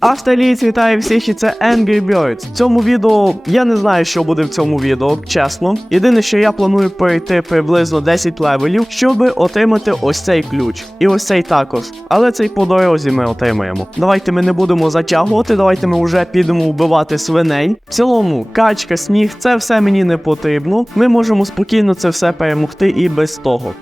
Австралієць вітає всіх, і це Angry Birds. В цьому відео я не знаю, що буде в цьому відео, чесно. Єдине, що я планую пройти приблизно 10 левелів, щоб отримати ось цей ключ. І ось цей також. Але цей по дорозі ми отримаємо. Давайте ми не будемо затягувати, давайте ми вже підемо вбивати свиней. В цілому, качка, сніг, це все мені не потрібно. Ми можемо спокійно це все перемогти і без того.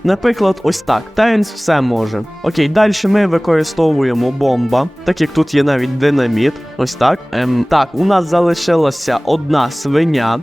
Наприклад, ось так. Теренс все може. Окей, далі ми використовуємо бомба, так як тут є навіть динаміт. Ось так. Ем, так, у нас залишилася одна свиня.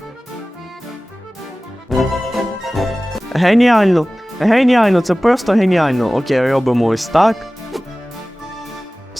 Геніально! Геніально, це просто геніально. Окей, робимо ось так.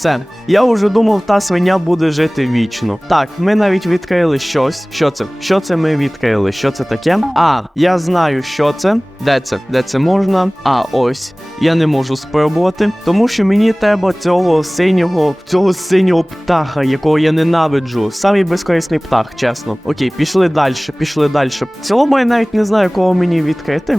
Все, я вже думав, та свиня буде жити вічно. Так, ми навіть відкрили щось. Що це? Що це ми відкрили? Що це таке? А, я знаю, що це. Де це? Де це можна? А, ось. Я не можу спробувати, тому що мені треба цього синього, цього синього птаха, якого я ненавиджу. Самий безкорисний птах, чесно. Окей, пішли далі, пішли далі. В цілому я навіть не знаю, кого мені відкрити.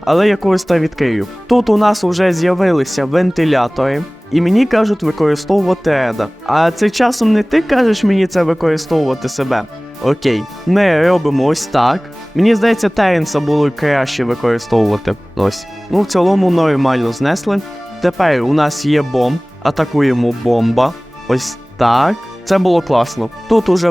Але якогось та відкрию. Тут у нас вже з'явилися вентилятори. І мені кажуть використовувати еда. А це часом не ти кажеш мені це використовувати себе. Окей, ми робимо ось так. Мені здається, Теренса було краще використовувати. Ось. Ну, в цілому нормально знесли. Тепер у нас є бомб. Атакуємо бомба. Ось так. Це було класно. Тут уже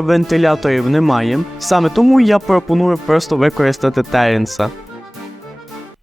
вентиляторів немає. Саме тому я пропоную просто використати Теренса.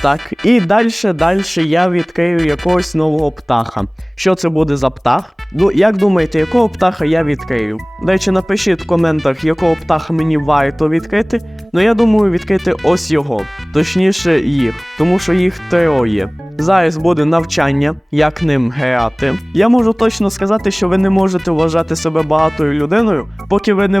Так, і далі, далі я відкрию якогось нового птаха. Що це буде за птах? Ну, як думаєте, якого птаха я відкрию? До речі, напишіть в коментах, якого птаха мені варто відкрити. Ну я думаю відкрити ось його, точніше їх, тому що їх троє. Зараз буде навчання, як ним грати. Я можу точно сказати, що ви не можете вважати себе багатою людиною, поки ви не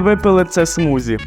випили це смузі.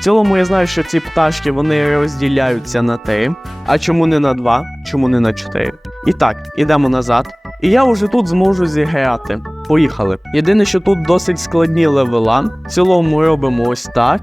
Цілому я знаю, що ці пташки вони розділяються на три. А чому не на два? Чому не на чотири? І так, ідемо назад. І я вже тут зможу зіграти. Поїхали. Єдине, що тут досить складні левела. В цілому робимо ось так.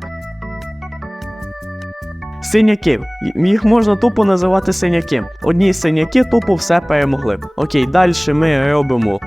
Синяки. Їх можна тупо називати синяки. Одні синяки тупо все перемогли. Окей, далі ми робимо.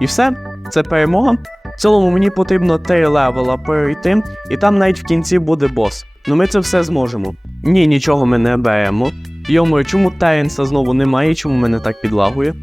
І все. Це перемога. Цілому мені потрібно 3 левела пройти, і там навіть в кінці буде бос. Ну ми це все зможемо. Ні, нічого ми не беремо. Йому, чому Теренса знову немає, чому мене так підлагує?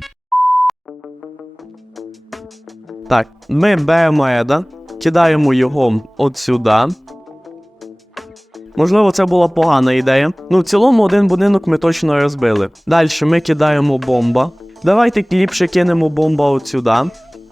Так, ми беремо Еда, кидаємо його от сюди. Можливо, це була погана ідея. Ну, в цілому один будинок ми точно розбили. Далі ми кидаємо бомба. Давайте ліпше кинемо бомба от сюди.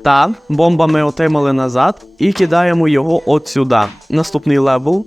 Та, бомба ми отримали назад і кидаємо його от сюди. Наступний левел.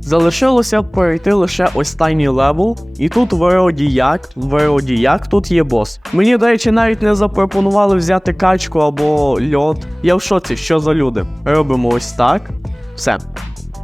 Залишилося пройти лише останній левел, і тут вроді як, вроді як тут є бос. Мені, до речі, навіть не запропонували взяти качку або льот. Я в шоці, що за люди. Робимо ось так. Все.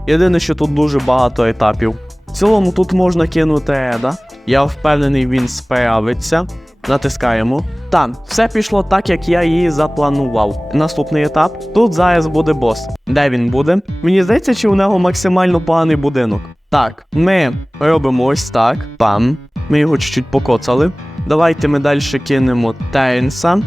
Єдине, що тут дуже багато етапів. В цілому тут можна кинути еда. Я впевнений, він справиться. Натискаємо. Там, все пішло так, як я її запланував. Наступний етап. Тут зараз буде бос. Де він буде? Мені здається, чи у нього максимально поганий будинок. Так, ми робимо ось так. Пам. Ми його чуть-чуть покоцали. Давайте ми далі кинемо Теренса.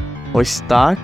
Ось так.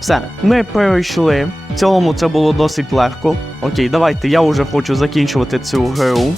Все, ми пройшли. В цілому це було досить легко. Окей, давайте, я вже хочу закінчувати цю гру.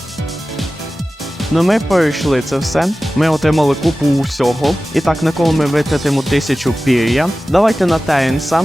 Ну ми пройшли це все. Ми отримали купу усього. І так, на кого ми витратимо тисячу пір'я. Давайте на Теренса.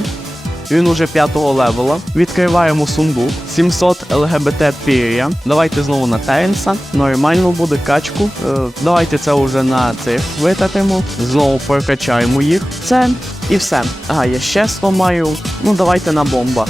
Він уже п'ятого левела. Відкриваємо сундук. 700 ЛГБТ пір'я. Давайте знову на Теренса. Нормально буде качку. Е, давайте це вже на цих витратимо. Знову прокачаємо їх. Це і все. Ага, я ще 100 маю. Ну давайте на бомба.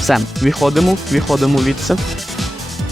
Все, виходимо, виходимо від це.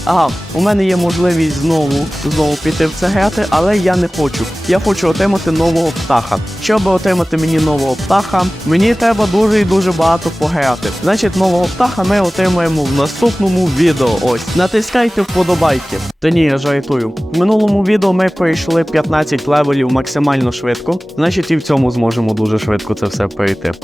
Ага, у мене є можливість знову знову піти в це грати, але я не хочу. Я хочу отримати нового птаха. Щоб отримати мені нового птаха, мені треба дуже і дуже багато пограти. Значить, нового птаха ми отримаємо в наступному відео. Ось. Натискайте вподобайки. Та ні, я жартую. В минулому відео ми пройшли 15 левелів максимально швидко. Значить, і в цьому зможемо дуже швидко це все пройти.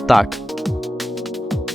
Так.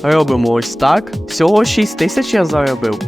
Робимо ось так. Всього 6 тисяч я заробив.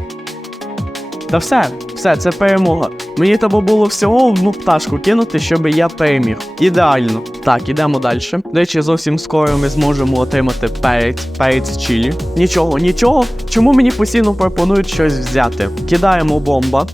Та все, все, це перемога. Мені треба було всього одну пташку кинути, щоб я переміг. Ідеально. Так, ідемо далі. До речі, зовсім скоро ми зможемо отримати перець, перець чилі. Нічого, нічого. Чому мені постійно пропонують щось взяти? Кидаємо бомба.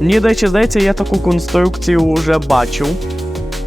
Мені, до речі, здається, я таку конструкцію вже бачив.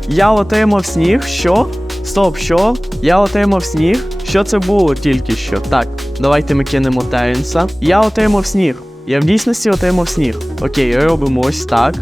Я отримав сніг, що? Стоп, що? Я отримав сніг. Що це було тільки що? Так, давайте ми кинемо Теренса. Я отримав сніг. Я в дійсності отримав сніг. Окей, робимо ось так.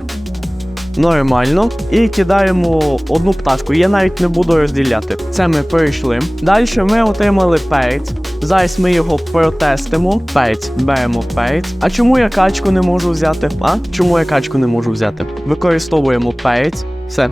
Нормально. І кидаємо одну пташку. Я навіть не буду розділяти. Це ми пройшли. Далі ми отримали перець. Зараз ми його протестимо. Перець, беремо перець. А чому я качку не можу взяти? А? Чому я качку не можу взяти? Використовуємо перець. Все,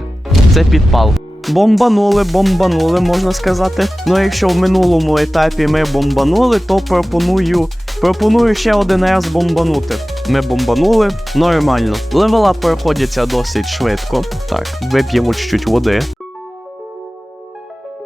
це підпал. Бомбанули, бомбанули, можна сказати. Ну якщо в минулому етапі ми бомбанули, то пропоную. Пропоную ще один раз бомбанути. Ми бомбанули нормально. Левела проходяться досить швидко. Так, вип'ємо чуть-чуть води.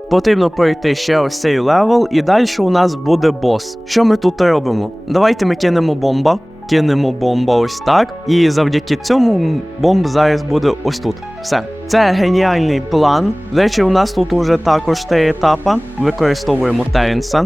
Потрібно пройти ще ось цей левел, і далі у нас буде бос. Що ми тут робимо? Давайте ми кинемо бомба. Кинемо бомба ось так. І завдяки цьому бомб зараз буде ось тут. Все. Це геніальний план. До речі, у нас тут уже також три етапа. Використовуємо Теренса.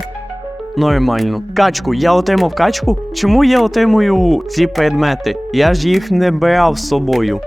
Нормально. Качку, я отримав качку. Чому я отримую ці предмети? Я ж їх не брав з собою.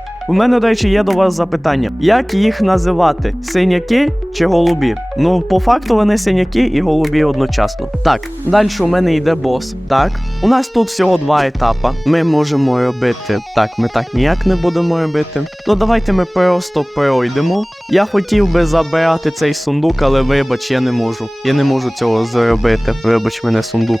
У мене, до речі, є до вас запитання: як їх називати? Синяки чи голубі? Ну, по факту вони синяки і голубі одночасно. Так, далі у мене йде бос. Так, у нас тут всього два етапи. Ми можемо робити. Так, ми так ніяк не будемо робити. Ну давайте ми просто пройдемо. Я хотів би забирати цей сундук, але вибач, я не можу. Я не можу цього зробити. Вибач мене сундук.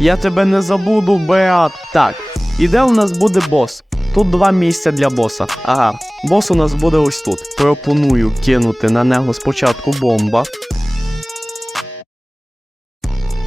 Я тебе не забуду, брат. Так, і де у нас буде бос? Тут два місця для боса. Ага, бос у нас буде ось тут. Пропоную кинути на нього спочатку бомба.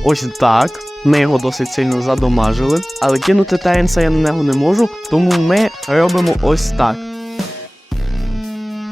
Ось так. Ми його досить сильно задомажили. Але кинути Теренса я на нього не можу, тому ми робимо ось так.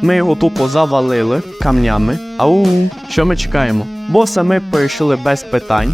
Ми його тупо завалили камнями. Ау, що ми чекаємо? Боса ми пройшли без питань.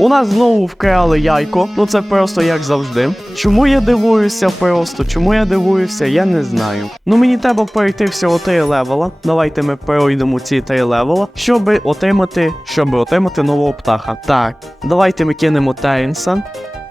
У нас знову вкрали яйко, ну це просто як завжди. Чому я дивуюся просто? Чому я дивуюся, я не знаю. Ну мені треба пройти всього три левела. Давайте ми пройдемо ці три левела, щоб отримати, щоб отримати нового птаха. Так, давайте ми кинемо Теренса.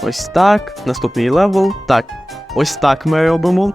Ось так. Наступний левел. Так, ось так ми робимо.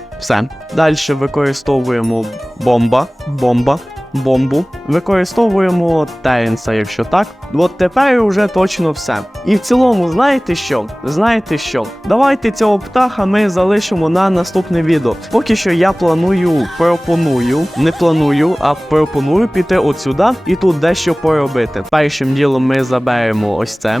Все. Далі використовуємо бомба, бомба, бомбу. Використовуємо Теренса, якщо так. От тепер вже точно все. І в цілому, знаєте що? Знаєте що? Давайте цього птаха ми залишимо на наступне відео. Поки що я планую, пропоную, не планую, а пропоную піти от сюди і тут дещо поробити. Першим ділом ми заберемо ось це.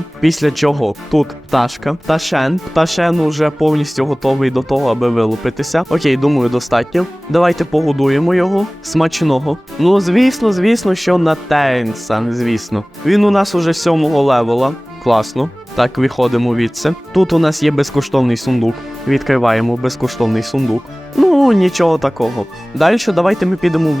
Після чого тут пташка, пташен. Пташен уже повністю готовий до того, аби вилупитися. Окей, думаю, достатньо. Давайте погодуємо його. Смачного. Ну, звісно, звісно, що на Теренса, звісно. Він у нас уже сьомого левела. Класно. Так, виходимо відси. Тут у нас є безкоштовний сундук. Відкриваємо безкоштовний сундук. Ну, нічого такого. Далі давайте ми підемо в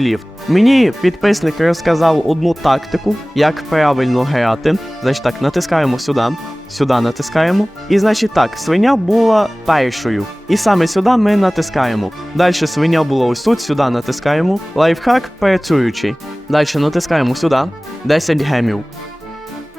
ліфт. Мені підписник розказав одну тактику, як правильно грати. Значить так, натискаємо сюди. Сюди натискаємо. І значить так, свиня була першою. І саме сюди ми натискаємо. Далі свиня була ось тут, сюди натискаємо. Лайфхак працюючий. Далі натискаємо сюди. 10 гемів.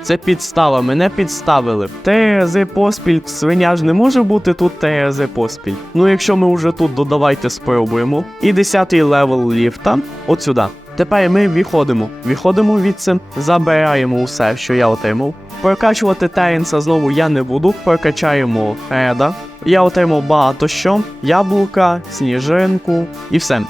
Це підстава, мене підставили. Рази поспіль, свиня ж не може бути тут рази поспіль. Ну якщо ми вже тут, то давайте спробуємо. І 10 левел ліфта, от сюди. Тепер ми виходимо. Виходимо від цим, забираємо усе, що я отримав. Прокачувати Теренса знову я не буду. Прокачаємо Реда. Я отримав багато що. Яблука, сніжинку і все.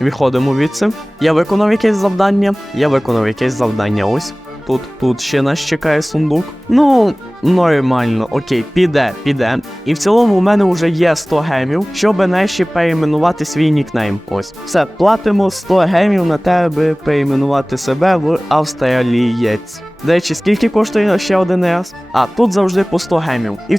Виходимо від цим. Я виконав якесь завдання. Я виконав якесь завдання. Ось. Тут, тут ще нас чекає сундук. Ну, нормально, окей, піде, піде. І в цілому у мене вже є 100 гемів, щоб нарешті перейменувати свій нікнейм. Ось. Все, платимо 100 гемів на те, аби перейменувати себе в австралієць. До речі, скільки коштує ще один раз? А, тут завжди по 100 гемів. І в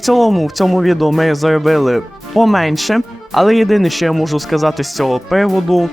цілому, в цьому відео ми заробили поменше. Але єдине, що я можу сказати з цього приводу,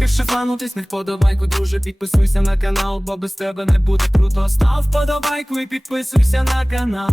Більше фанутись, не вподобайку, друже, підписуйся на канал, бо без тебе не буде круто. Став вподобайку і підписуйся на канал.